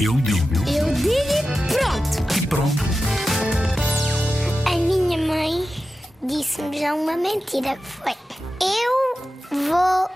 Eu digo. Eu digo e pronto. E pronto. A minha mãe disse-me já uma mentira. Foi: Eu vou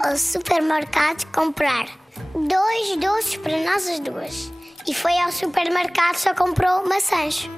ao supermercado comprar dois doces para nós as duas. E foi ao supermercado só comprou maçãs.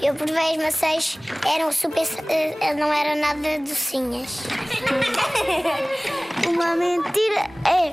Eu provei as maçãs, eram super. eh, não era nada docinhas. Uma mentira é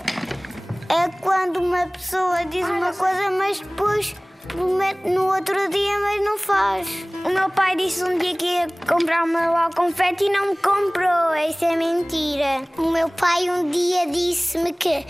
quando uma pessoa diz uma coisa, mas depois promete no outro dia, mas não faz. O meu pai disse um dia que ia comprar uma lá confete e não me comprou. Isso é mentira. O meu pai um dia disse-me que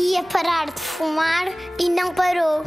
ia parar de fumar e não parou.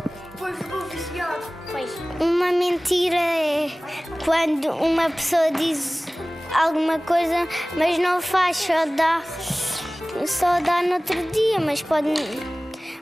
Pois. Uma mentira é quando uma pessoa diz alguma coisa, mas não faz, só dá, só dá no outro dia, mas pode,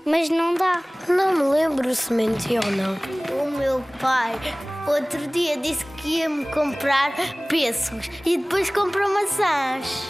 mas não dá. Não me lembro se mentiu ou não. O meu pai outro dia disse que ia me comprar pêssegos e depois comprou maçãs.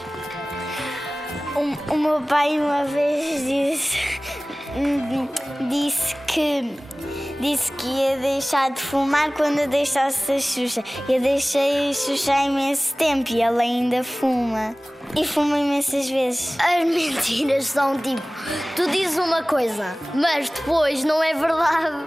O, o meu pai uma vez disse, disse que disse que ia deixar de fumar quando eu deixasse a Xuxa. Eu deixei a Xuxa há imenso tempo e ela ainda fuma. E fuma imensas vezes. As mentiras são tipo, tu dizes uma coisa, mas depois não é verdade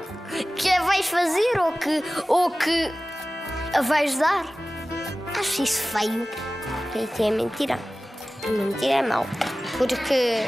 que a vais fazer ou que, ou que a vais dar. Acho isso feio. Isso é mentira. Mentira é mau. Porque,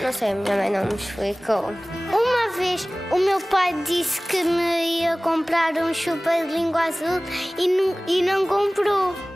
não sei, minha mãe não me explicou. Uma vez o meu pai disse que me ia comprar um chupa de língua azul e não, e não comprou.